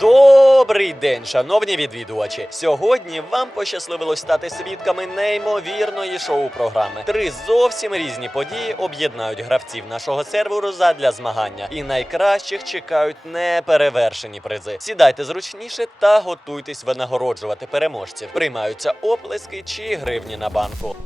Добрий день, шановні відвідувачі. Сьогодні вам пощасливилось стати свідками неймовірної шоу-програми. Три зовсім різні події об'єднають гравців нашого серверу задля змагання, і найкращих чекають неперевершені призи. Сідайте зручніше та готуйтесь винагороджувати переможців. Приймаються оплески чи гривні на банку.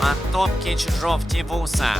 Антопкіч жовті вуса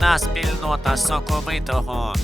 та спільнота соковитого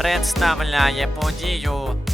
представляє подію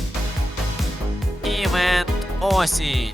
Івент Осінь.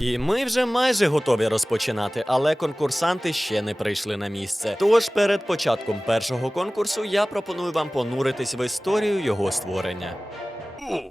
І ми вже майже готові розпочинати, але конкурсанти ще не прийшли на місце. Тож перед початком першого конкурсу я пропоную вам понуритись в історію його створення.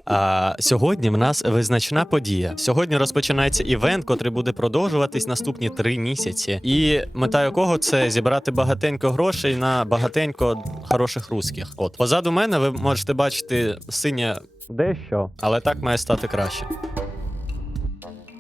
А сьогодні в нас визначна подія. Сьогодні розпочинається івент, котрий буде продовжуватись наступні три місяці, і мета якого це зібрати багатенько грошей на багатенько хороших русських. От позаду мене ви можете бачити синє дещо, але так має стати краще.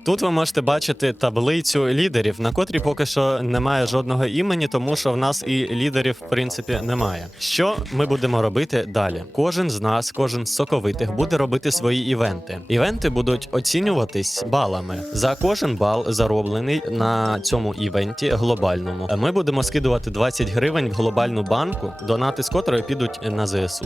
Тут ви можете бачити таблицю лідерів, на котрій поки що немає жодного імені, тому що в нас і лідерів, в принципі, немає. Що ми будемо робити далі? Кожен з нас, кожен з соковитих, буде робити свої івенти. Івенти будуть оцінюватись балами. За кожен бал зароблений на цьому івенті глобальному. Ми будемо скидувати 20 гривень в глобальну банку, донати з котрої підуть на ЗСУ,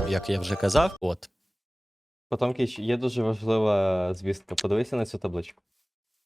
як я вже казав. От. Потомкіч, є дуже важлива звістка. Подивися на цю табличку.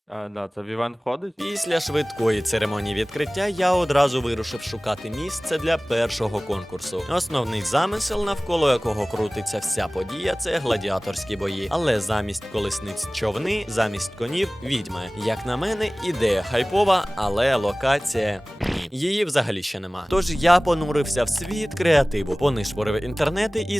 А, да, це в входить? Після швидкої церемонії відкриття я одразу вирушив шукати місце для першого конкурсу. Основний замисел, навколо якого крутиться вся подія, це гладіаторські бої. Але замість колесниць човни, замість конів відьми. Як на мене, ідея хайпова, але локація ні. Її взагалі ще нема. Тож я понурився в світ креативу, понишпорив інтернети і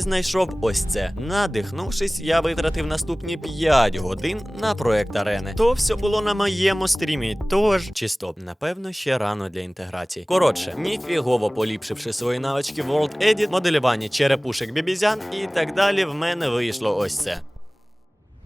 знайшов ось це. Надихнувшись, я витратив наступні 5 годин на проект арени. То все було на моєму стрімі. Тож чи стоп, напевно, ще рано для інтеграції. Коротше, ніфігово поліпшивши свої навички в World Edit, моделювання черепушек бібізян і так далі, в мене вийшло ось це.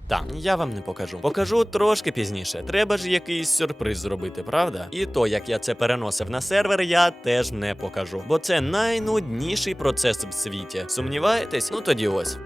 Так, я вам не покажу. Покажу трошки пізніше. Треба ж якийсь сюрприз зробити, правда? І то, як я це переносив на сервер, я теж не покажу. Бо це найнудніший процес в світі. Сумніваєтесь? Ну тоді ось.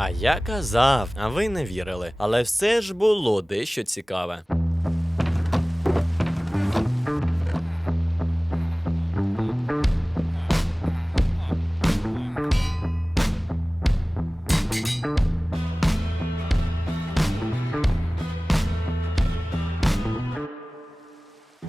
А я казав, а ви не вірили. Але все ж було дещо цікаве.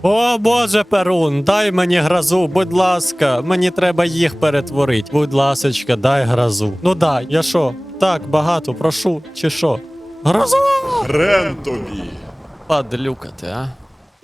О боже, Перун, дай мені грозу, будь ласка, мені треба їх перетворити. Будь ласочка, дай грозу. Ну дай, я що? Так багато, прошу, чи що? Грозу! Хрен тобі! Падлюкати, а?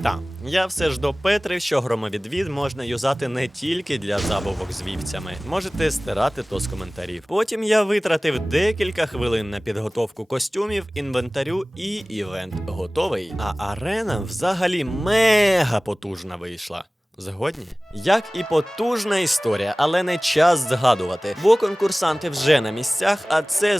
Так, я все ж допетрив, що громовідвід можна юзати не тільки для забавок з вівцями. Можете стирати то з коментарів. Потім я витратив декілька хвилин на підготовку костюмів, інвентарю і івент готовий. А арена взагалі мега потужна вийшла. Згодні? Як і потужна історія, але не час згадувати, бо конкурсанти вже на місцях, а це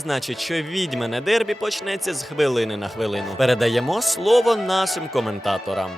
значить, що відьмине дербі почнеться з хвилини на хвилину. Передаємо слово нашим коментаторам.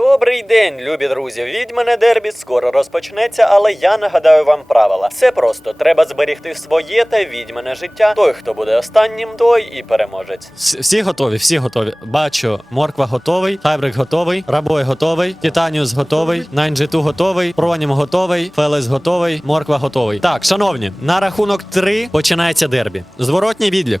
Добрий день, любі друзі. Відьмине дербі скоро розпочнеться, але я нагадаю вам правила. Це просто треба зберігти своє та відьмине життя. Той, хто буде останнім, той і переможець. Всі готові, всі готові. Бачу, морква готовий, хайбрик готовий, рабой готовий, Титаніус готовий, Найнджиту готовий, Пронім готовий, Фелес готовий, морква готовий. Так, шановні, на рахунок три починається дербі. Зворотній відлік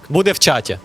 буде в чаті.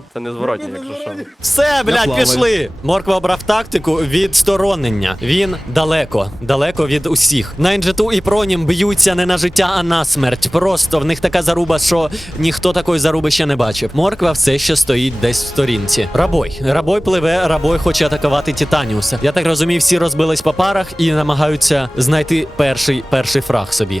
Це не зворотні, якщо що. Все, блядь, пішли. Морква обрав тактику відсторонення. Він далеко, далеко від усіх. Найнджету і Пронім б'ються не на життя, а на смерть. Просто в них така заруба, що ніхто такої заруби ще не бачив. Морква все ще стоїть десь в сторінці. Рабой. Рабой пливе, рабой хоче атакувати Титаніуса. Я так розумію, всі розбились по парах і намагаються знайти перший перший фраг собі.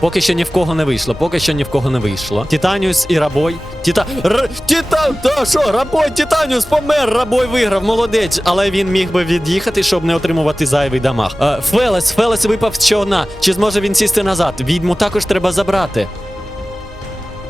Поки що ні в кого не вийшло, поки що ні в кого не вийшло. Титаніус і рабой. Тіта. Р... Тіта. Та що Все, Рабой Титаніус помер, Рабой виграв, молодець. Але він міг би від'їхати, щоб не отримувати зайвий дамаг. Е, Фелес, Фелес випав з човна. Чи зможе він сісти назад? Відьму також треба забрати.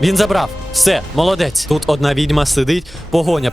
Він забрав. Все, молодець. Тут одна відьма сидить, погоня.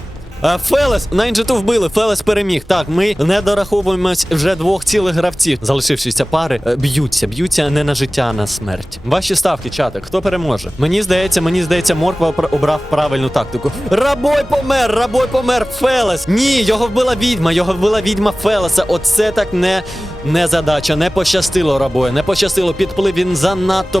Е, Фелес, на інжиту вбили, Фелес переміг. Так, ми не дораховуємось вже двох цілих гравців. Залишившися пари, е, б'ються, б'ються не на життя, а на смерть. Ваші ставки, чатик, хто переможе? Мені здається, мені здається, Морква обрав правильну тактику. Рабой помер, рабой помер, Фелес. Ні, його вбила відьма, його вбила відьма Фелеса. Оце так не, не задача, не пощастило рабою, не пощастило. Підплив він занадто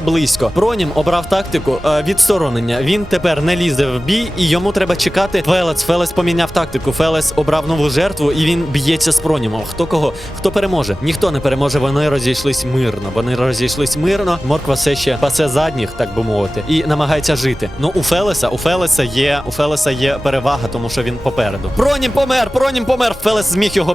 близько. Пронім обрав тактику е, відсторонення. Він тепер не лізе в бій, і йому треба чекати. Фелес, Фелес поміняв тактику. Фелес обрав нову жертву, і він б'ється з пронімом. Хто кого? Хто переможе? Ніхто не переможе. Вони розійшлись мирно. Вони розійшлись мирно. Морква все ще пасе задніх, так би мовити, і намагається жити. Ну у Фелеса, у Фелеса є у Фелеса є перевага, тому що він попереду. Пронім помер, пронім помер. Фелес зміг його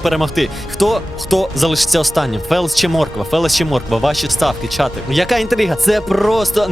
перемогти. Хто хто залишиться останнім? Фелес чи Морква? Фелес чи Морква? Ваші ставки, чати. Яка інтрига? Це просто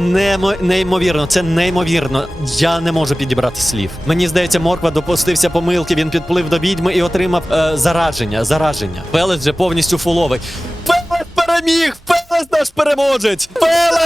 неймовірно. Це неймовірно. Я не можу підібрати слів. Мені здається, Морква допустився помилки. Він підплив до відьми і отримав е, зараження. Зараження. Фелес вже повністю фуловий. Фелес переміг! Фелес наш переможець! Фелес!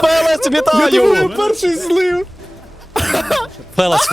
Фелес, вітаю! перший злив. Фелес,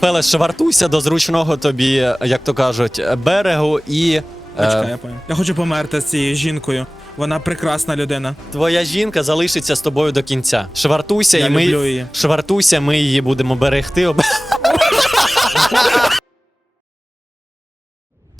Фелес, швартуйся до зручного тобі, як то кажуть, берегу і. Чекай, Е, я. Я хочу померти з цією жінкою. Вона прекрасна людина. твоя жінка залишиться з тобою до кінця. Швартуйся, Я і ми люблю її. швартуйся, ми її будемо берегти. Об-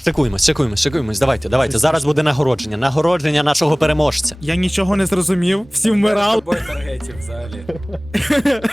шикуємось, шикуємось. Давайте, давайте. Зараз буде нагородження. Нагородження нашого переможця. Я нічого не зрозумів. Всі вмирали. Бой таргетів взагалі.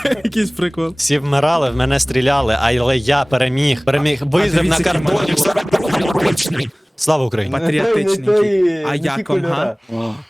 Якийсь прикол. Всі вмирали, в мене стріляли, але я переміг. Переміг. Вижив на дивіться, який кордоні. Слава Україні! Патріотичненький. А як вам, га?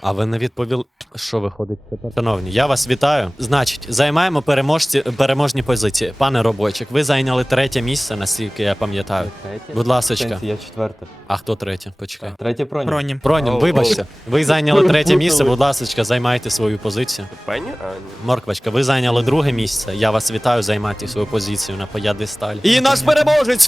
А ви не відповіли, що виходить тепер? Шановні, я вас вітаю. Значить, займаємо переможці, переможні позиції. Пане Робойчик, ви зайняли третє місце, наскільки я пам'ятаю. Будь ласочка. Я четверте. А хто третє? Почекай. Третє бронь. Броні. Пронім, Оу, вибачте. Ви зайняли третє місце, будь ласочка, займайте свою позицію. Пені? А, ні. Морквачка, ви зайняли друге місце. Я вас вітаю, займайте свою позицію на поядисталі. І наш переможець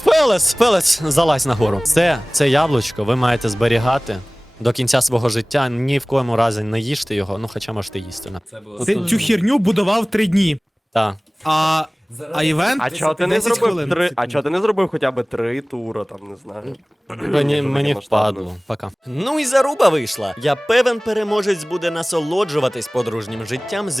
Фелес! Фелес, залазь нагору. Це, це яблучко, ви маєте зберігати. До кінця свого життя ні в коєму разі не їжте його, ну хоча можете їсти. Це було Ти цю херню будував три дні. Та. А, а івент? А чого ти не 10 зробив хвилин. три? А чого ти не зробив хоча б три тура, там не знаю. Мені, мені впадло. Пока. Ну і заруба вийшла. Я певен, переможець буде насолоджуватись подружнім життям з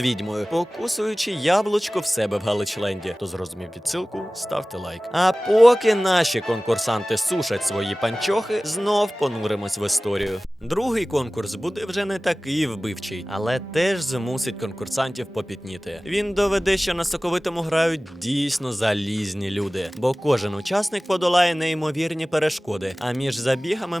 відьмою, покусуючи яблучко в себе в Галичленді. Хто зрозумів відсилку, ставте лайк. А поки наші конкурсанти сушать свої панчохи, знов понуримось в історію. Другий конкурс буде вже не такий вбивчий, але теж змусить конкурсантів попітніти. Він доведе, що на соковитому грають дійсно залізні люди, бо кожен учасник подолає неймовірні перешкоди. А між забігами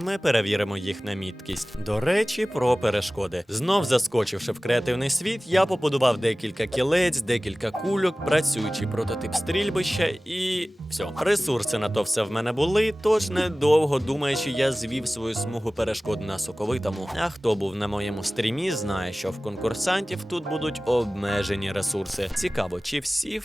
ми перевіримо їх на міткість. До речі, про перешкоди. Знов заскочивши в креативний світ, я побудував декілька кілець, декілька кульок, працюючий прототип стрільбища і все. Ресурси на то все в мене були, тож недовго думаючи, я звів свою смугу перешкод на соковитому. А хто був на моєму стрімі, знає, що в конкурсантів тут будуть обмежені ресурси. Цікаво, чи всі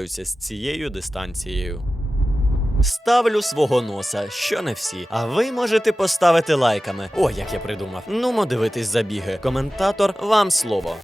впораються з цією дистанцією. Ставлю свого носа, що не всі. А ви можете поставити лайками. О, як я придумав. Нумо дивитись забіги. Коментатор, вам слово.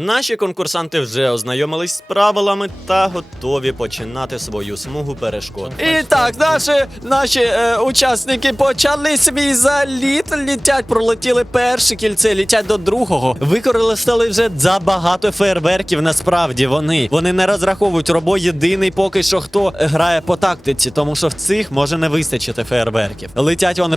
Наші конкурсанти вже ознайомились з правилами та готові починати свою смугу перешкод. І так, наші, наші е, учасники почали свій заліт. Літять, пролетіли перше кільце, літять до другого. Використали вже забагато фейерверків. Насправді вони вони не розраховують робо єдиний поки що хто грає по тактиці, тому що в цих може не вистачити фейерверків. Летять вони,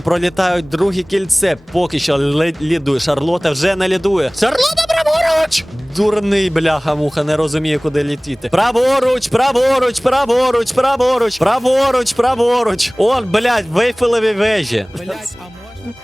пролітають друге кільце. Поки що лідує. Шарлота вже не лідує. Шарлота праворуч! Дурний бляха-муха, не розуміє, куди літіти. Праворуч, праворуч, праворуч, праворуч, праворуч, праворуч. Он, блядь, вейфелеві вежі. Блять, а можна?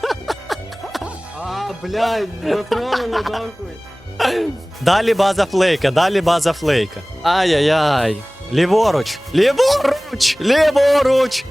А, блядь, затронули нахуй. Далі база флейка, далі база флейка. Ай-яй-яй. Ліворуч, ліворуч, ліворуч.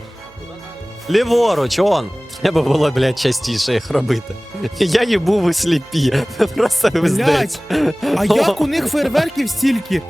Ліворуч, он. Треба було, блядь, частіше їх робити. Я їбу ви сліпі. Просто виздець. Блять, а як у них фейерверків стільки?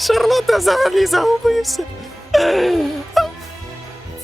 Шарлота взагалі загубився.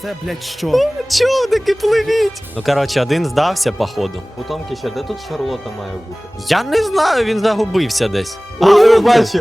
Це, блять, що? Човники пливіть. Ну, коротше, один здався, походу. У Томки ще де тут Шарлота має бути? Я не знаю, він загубився десь. О, я бачу!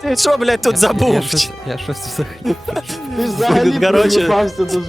Ти що, блядь, тут забув? Я щось, я щось взагалі. Ти взагалі Коротше. проїбався дуже.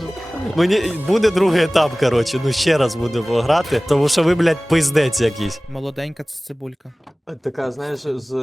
Мені буде другий етап, коротше. Ну ще раз будемо грати, тому що ви, блядь, пиздець якийсь. Молоденька це цибулька. Така, знаєш, з,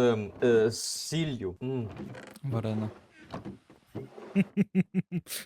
е, з сіллю. М. Варена.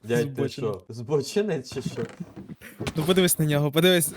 Дядь, ти Збочений. що? Збочинець чи що? Ну подивись на нього, подивись.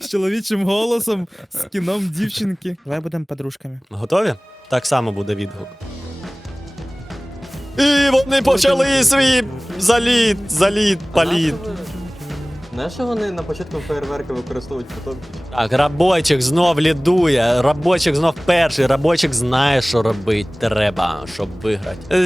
З чоловічим голосом, з кіном дівчинки. Давай будемо подружками. Готові? Так само буде відгук. І вони почали свій заліт, заліт, політ. Знаєш, що вони на початку фейерверки використовують потомки? Так, рабочик знов лідує. Рабочик знов перший. Рабочик знає, що робити треба, щоб виграти.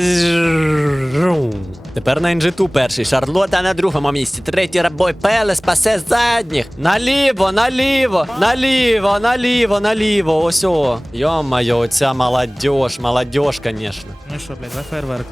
Тепер на інжиту перший. Шарлота на другому місці. Третій рабой Пеле спасе задніх. Наліво, наліво, наліво, наліво, наліво. Ось о. Йо-моє, оця молодіж, молодіж, звісно. Ну що, блядь, два фейерверка.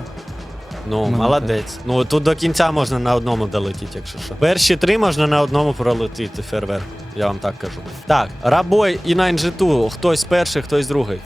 Ну, Молодець. молодець. Ну тут до кінця можна на одному долетіти, якщо що. Перші три можна на одному пролетіти фейерверк. Я вам так кажу. Так, рабой і на інжиту. Хтось перший, хтось другий.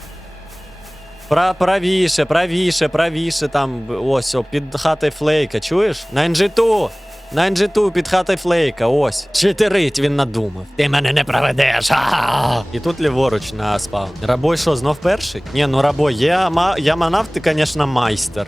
Пра правіше, правіше, правіше там. Ось, о, під хатою флейка, чуєш? На інжиту! На інжиту під хатою флейка, ось. Читерить він надумав. Ти мене не проведеш. а І тут ліворуч на спаун. Рабой що, знов перший? Ні, ну рабой, я, ма, я манав, ти, звісно, майстер.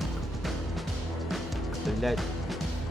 Блять.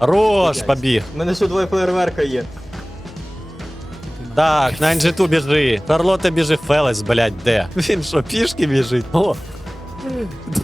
Рош, побіг. У мене ще двоє фейерверка є. Так, на інжиту біжи. Карлота біжи, Фелес, блядь, де? Він що, пішки біжить? О!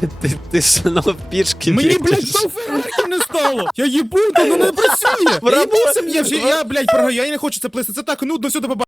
Ти, ти, ти знов пішки Мені, біжиш. блядь, знов фейерверків не стало! Я їбу, воно не працює! Я їбу сім'я вже, я, блядь, програю, я не хочу це плести. це так нудно, сюди побачити.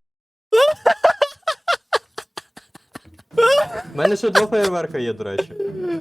У мене ще два фейерверка є, до речі.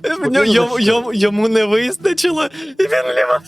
Йому, йому, йому, йому не вистачило, і він ліво.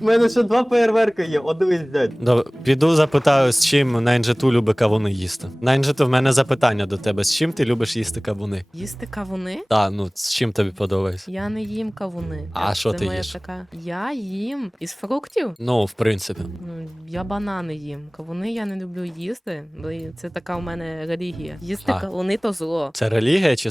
У мене ще два фейерверка є, от дивись, дядь. Добре, піду запитаю, з чим на інжиту любить кавуни їсти. На інжиту в мене запитання до тебе. З чим ти любиш їсти кавуни? Їсти кавуни? Та, ну, з чим тобі подобається? Я не їм кавуни. А що це ти моя їш? Така... Я їм із фруктів. Ну, в принципі. Ну, я банани їм. Кавуни я не люблю їсти, бо це така у мене релігія. Їсти А. кавуни то зло. Це релігія чи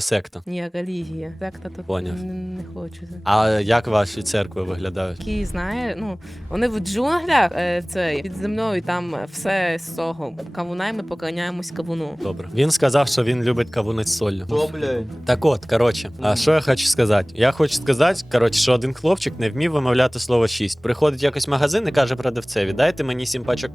секта? Ні, релігія. Секта тут Поняв. не, не хочу. А як ваші церкви виглядають? Такі, знає, ну вони в джунглях е, це під землею, там все з цього. Кавуна, і ми поклоняємось кавуну. Добре. Він сказав, що він любить кавуни з солью. Що, блядь? Так от, коротше, а що я хочу сказати? Я хочу сказати, коротше, що один хлопчик не вмів вимовляти слово шість. Приходить якось в магазин і каже продавцеві: дайте мені сім пачок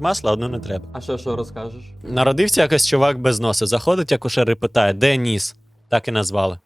масла, одну не треба. А що, що розкажеш? Народився якось чувак без носа. Заходить акушер і питає, де ніс? Так і назвали.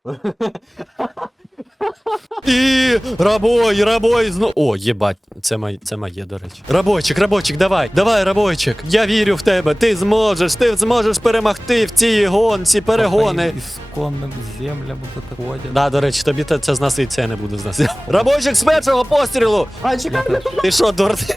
І рабой, рабой зно. О, єбать, це моє, це моє, до речі. Рабойчик, рабойчик, давай, давай, рабойчик. Я вірю в тебе. Ти зможеш, ти зможеш перемогти в цій гонці, перегони. Ісконним землям ходять. Да, до речі, тобі це, це зносить, я не буду зносити. Рабочик з першого пострілу! А, чекай, Ти що, дурний?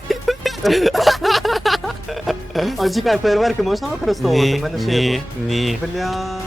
А чекай, фейерверки можна використовувати? У Ні, мене ще є. ні, ні. Бля,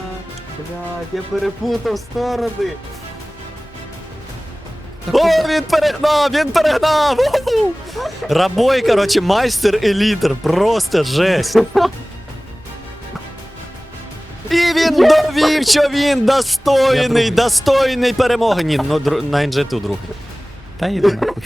блядь, я перепутав сторони. О, він перегнав, він перегнав! Уху! Рабой, короче, майстер і лідер. Просто жесть. І він довів, що він достойний, достойний перемоги. Ні, ну дру- на інжету другий. Та йди нахуй.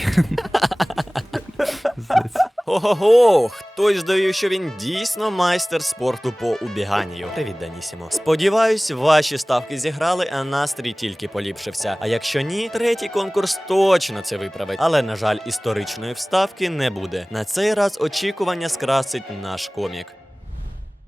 Зець. Ого, хтось довів, що він дійсно майстер спорту по убіганню. Привіт, Данісімо. Сподіваюсь, ваші ставки зіграли, а настрій тільки поліпшився. А якщо ні, третій конкурс точно це виправить. Але, на жаль, історичної вставки не буде. На цей раз очікування скрасить наш комік.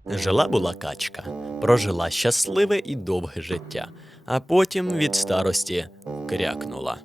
Жила була качка, прожила щасливе і довге життя, а потім від старості крякнула.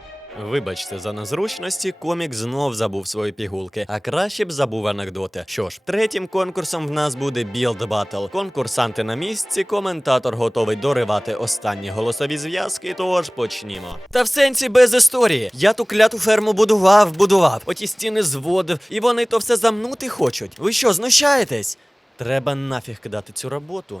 Вибачте за незручності, комік знов забув свої пігулки, а краще б забув анекдоти. Що ж, третім конкурсом в нас буде Build Battle. Конкурсанти на місці, коментатор готовий доривати останні голосові зв'язки, тож почнімо. Та в сенсі без історії. Я ту кляту ферму будував, будував, оті стіни зводив, і вони то все замнути хочуть. Ви що, знущаєтесь? Треба нафіг кидати цю роботу.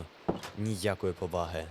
Ніякої поваги.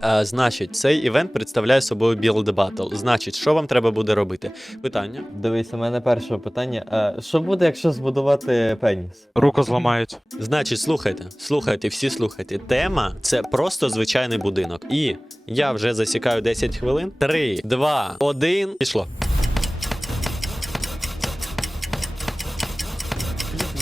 А, значить, цей івент представляє собою Build Battle. Значить, що вам треба буде робити? Питання. Дивись, у мене перше питання. А, що буде, якщо збудувати пеніс? Руку зламають. Значить, слухайте, слухайте, всі слухайте. Тема це просто звичайний будинок. І я вже засікаю 10 хвилин. 3, 2, 1. Пішло.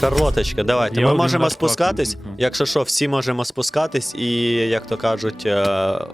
Шарлоточка, давайте. Ми можемо спускатись. Якщо що, всі можемо спускатись і, як то кажуть, е,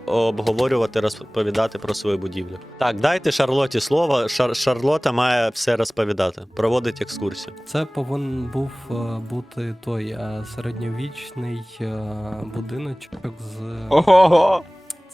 обговорювати, розповідати про свою будівлю. Так, дайте Шарлоті слово. Шар- Шарлота має все розповідати. Проводить екскурсію. Це повинен був е, бути той е, середньовічний е, будиночок з Ого!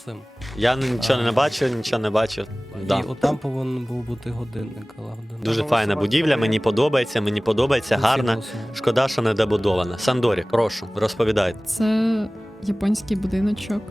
Цим. Я нічого не бачу, нічого не бачу. Да. І отам повинен був бути годинник, але годинник. Дуже файна будівля, мені подобається, мені подобається, Усі гарна. голосуємо. Шкода, що не добудована. Сандорі, прошу, розповідайте. Це японський будиночок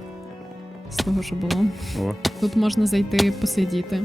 з того, що було. О. Тут можна зайти посидіти,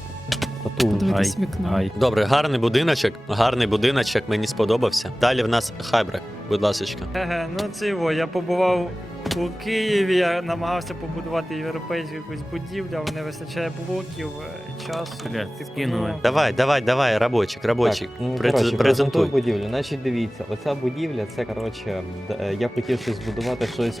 Потужно. подивитись в вікно. Добре, гарний будиночок, гарний будиночок, мені сподобався. Далі в нас хайбрек, будь ласочка. Еге, ну це його. Я побував у Києві, я намагався побудувати європейську якусь будівлю, але не вистачає блоків, е, часу. типу, ну, Давай, давай, давай, рабочик, рабочик. Так, ну, През- коротше, презентуй. будівлю. Значить, дивіться, оця будівля, це коротше, д- е, я хотів щось збудувати щось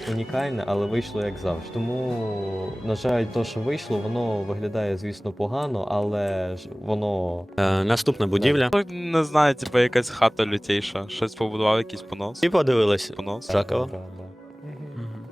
унікальне, але вийшло як завжди. Тому, на жаль, то, що вийшло, воно виглядає, звісно, погано, але ж воно. Е, наступна будівля. Не знаю, типу якась хата лютейша. Щось побудував, якийсь понос. І подивились. Понос. Жакова. Да, да. мгм.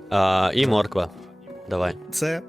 А, і морква. Давай. Це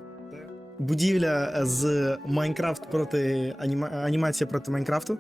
будівля з Майнкрафт проти аніма... анімація проти Майнкрафту.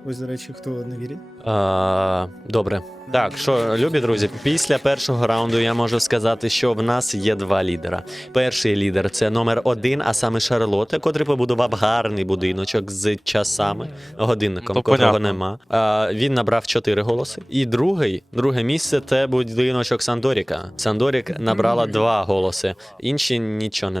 Ось, до речі, хто не вірить. А, добре. Так, що, любі друзі, після першого раунду я можу сказати, що в нас є два лідера. Перший лідер це номер один, а саме Шарлота, котрий побудував гарний будиночок з часами, годинником, Ну, котрого понятно. нема. А, він набрав чотири голоси. І другий, друге місце це будиночок Сандоріка. Сандорік набрала два голоси, інші нічого не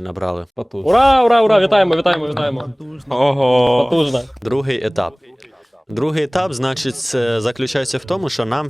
набрали. Потужно. Ура, ура, ура! Вітаємо, вітаємо, вітаємо! Ого! Потужно. Другий етап. Другий етап, значить, це заключається в тому, що нам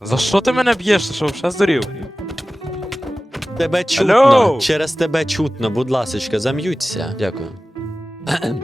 За що ти мене б'єш? Ти що, ще здурів? Тебе чутно. Алло! Через тебе чутно, будь ласочка, зам'ються. Дякую.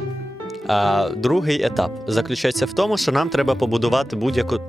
А, другий етап заключається в тому, що нам треба побудувати будь-яку.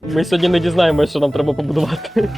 Ми сьогодні не дізнаємося, що нам треба побудувати.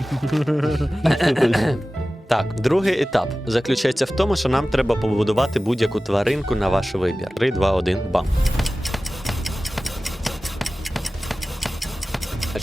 Так, другий етап заключається в тому, що нам треба побудувати будь-яку тваринку на ваш вибір. 3, 2, 1, бам.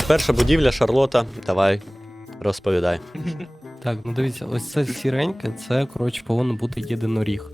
Перша будівля Шарлота. Давай, розповідай. Так, ну дивіться, ось це сіреньке, це коротше повинен бути єдиноріг.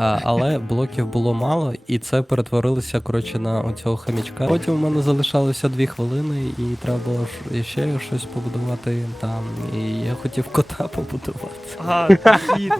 А, але блоків було мало, і це перетворилося коротше на оцього хомячка. Потім у мене залишалося дві хвилини, і треба було ще щось побудувати там. І я хотів кота побудувати. Кіт.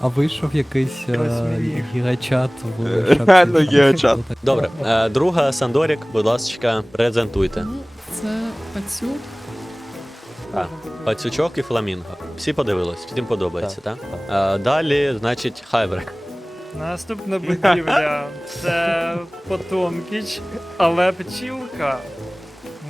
А вийшов якийсь е, гігачат в Реально гігачат. Добре, е, друга Сандорік, будь ласка, презентуйте. Ну, це пацюк. А, Пацючок і фламінго. Всі подивились, всім подобається, так? Е, далі, значить, хайбрек. Наступна будівля це Потомкіч, але пчілка.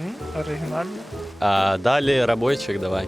М, Оригінально. А далі рабойчик, давай.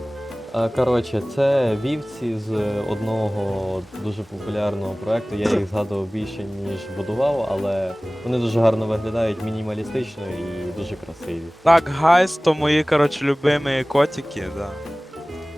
А, Коротше, це вівці з одного дуже популярного проекту. Я їх згадував більше, ніж будував, але вони дуже гарно виглядають мінімалістично і дуже красиві. Так, гайс, то мої, коротше, любимі котики, да.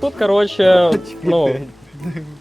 Тут, коротше, ну,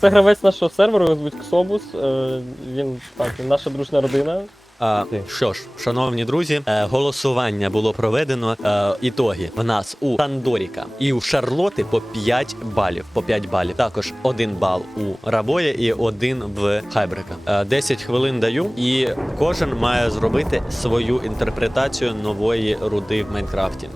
це гравець нашого серверу, звуть Ксобус. Е, Він так, наша дружна родина. А, що ж, шановні друзі, е, голосування було проведено. Е, ітоги в нас у Сандоріка і у Шарлоти по 5 балів. По 5 балів. Також 1 бал у Рабоя і 1 в Хайбрика. Е, 10 хвилин даю, і кожен має зробити свою інтерпретацію нової руди в Майнкрафті.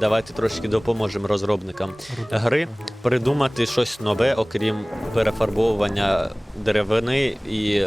Давайте трошки допоможемо розробникам гри придумати щось нове, окрім перефарбовування деревини і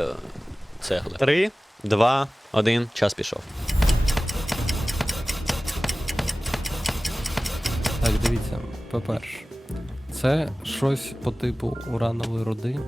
цегли. Три, два, один, час пішов. Так, дивіться, по-перше, це щось по типу уранової руди.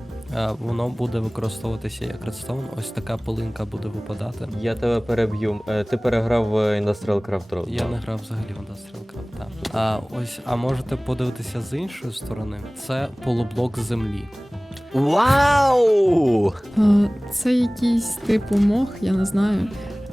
Воно буде використовуватися як редстоун. Ось така пилинка буде випадати. Я тебе переб'ю. Е, Ти переграв в Industrial Craft Road. Я не грав взагалі в Industrial Craft, так. А ось, а можете подивитися з іншої сторони. Це полублок землі. Вау! А, це якийсь типу мох, я не знаю.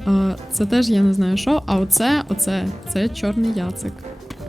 А, це теж я не знаю що. А оце, оце, це чорний яцик.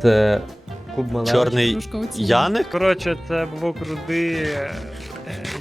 Це куб малевич. Чорний. Яник? Коротше, це блок руди, е,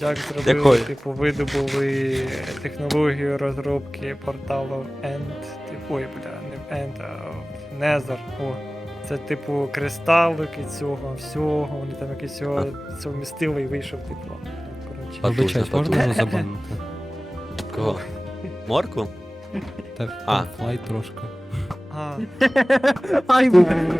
як зробили, Якої? типу, видобули технологію розробки порталу End. Типу, ой, бля, не End, а Nether. О. Це типу кристалики цього всього, вони там якийсь цього совмістили і вийшов, типу. Коротше. Потужно, можна потужно. його забанити? Кого? Моркву? Та А. флай трошки. А,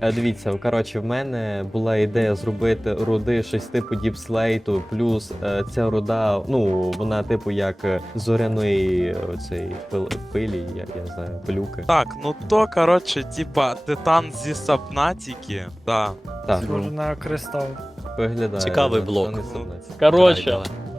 Е, Дивіться, коротше, в мене була ідея зробити руди щось типу діпслейту, плюс е, ця руда, ну, вона типу як е, зоряної оцей пил, пилі, я, я не знаю, пилюки. Так, ну то, коротше, типа, титан зі Сабнатіки, да. Так, схоже на кристал. виглядає. Цікавий блок. Коротше,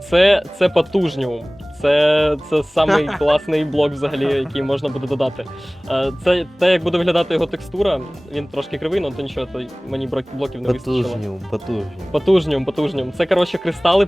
це, це потужніум. Це, це самий класний блок, взагалі, який можна буде додати. Е, Це те, як буде виглядати його текстура. Він трошки кривий, але то нічого, то мені блоків не вистачило. Потужню, потужню. Потужніум, потужніум. Це коротше кристали А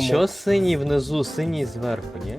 що синій внизу, синій зверху, ні?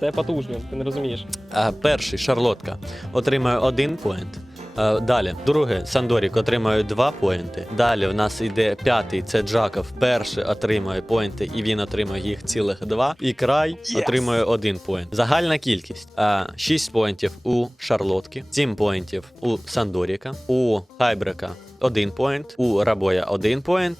Це потужніум, ти не розумієш. А, перший Шарлотка отримає один поінт. А, далі, друге, Сандорік отримає два поінти. Далі в нас йде п'ятий, це Джаков. Перший отримує поінти, і він отримує їх цілих два. І край отримує один поінт. Загальна кількість: а, 6 поінтів у Шарлотки, 7 поінтів у Сандоріка, у Хайбрека. Один поінт, у Рабоя один поінт,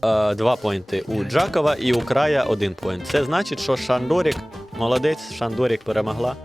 а, два поінти у Джакова і у края один поінт. Це значить, що Шандорік молодець, Шандорік перемогла.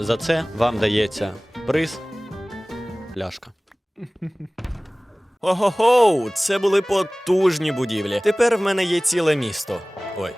За це вам дається приз пляшка. Ого-го, це були потужні будівлі. Тепер в мене є ціле місто. Ой.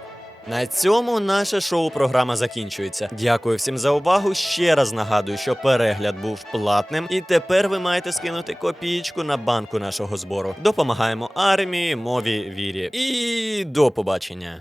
На цьому наша шоу-програма закінчується. Дякую всім за увагу. Ще раз нагадую, що перегляд був платним, і тепер ви маєте скинути копійку на банку нашого збору. Допомагаємо армії, мові, вірі. І до побачення.